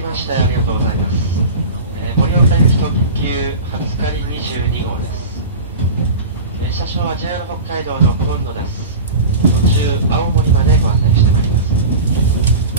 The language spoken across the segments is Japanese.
きました。ありがとうございます、えー、森岡行き特急二十日22号です。え列車掌は JR 北海道の今野です。途中青森までご案内しております。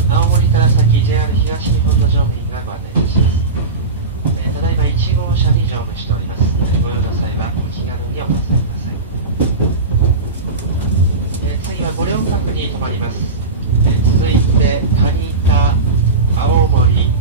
青森から先 JR 東日本の乗務員がご案内いたします、えー、ただいま1号車に乗務しております。ご用の際はお気軽にお待ちください、えー、次は五稜郭に停まります、えー、続いて蟹田青森。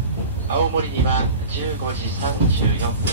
青森には15時34分。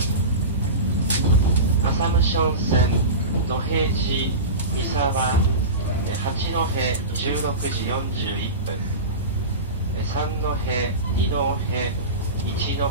浅虫温泉野平寺三沢八戸16時41分。三戸二戸一戸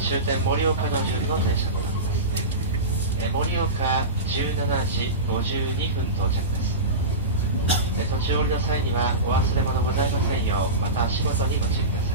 終点盛岡の順の電車となります。盛岡17時52分到着です。途中降りの際にはお忘れ物ございませんようまた足元にご注意ください。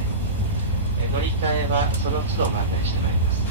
乗り換えはその都度ご案内してまいります。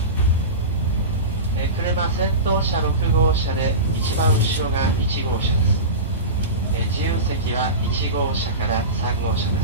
え車先頭車6号車で一番後ろが1号車です。自由席は1号車から3号車で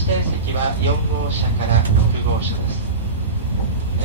す。指定席は4号車から6号車です。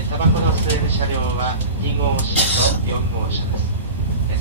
タバコの吸える車両は2号車と4号車です。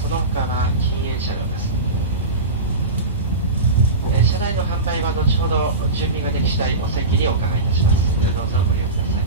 その他は禁煙車両ですえー車内の販売は後ほど準備ができ次第お席にお伺いいたします。どうぞご利用ください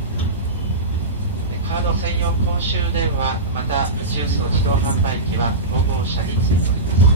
えーカード専用公衆電話またジュースの自動販売機は5号車についております。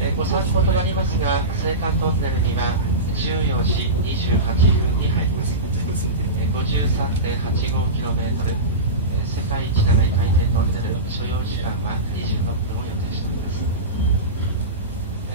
えーご参考となりますが青函トンネルには14時28分に入ります。えー 53.85km えー世界一長い海底トンネル所要時間は26分を予定しております。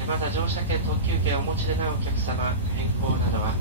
また乗車券特急券をお持ちでないお客様変更などは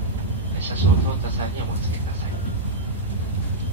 え車掌を通った際にお持ち付けください。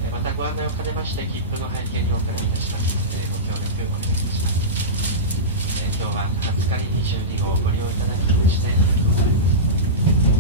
えまたご案内を兼ねまして切符の拝見にお伺いいたします。えご協力お願いいたします。え今日は20日に22号をご利用いただきましてありがとうございます。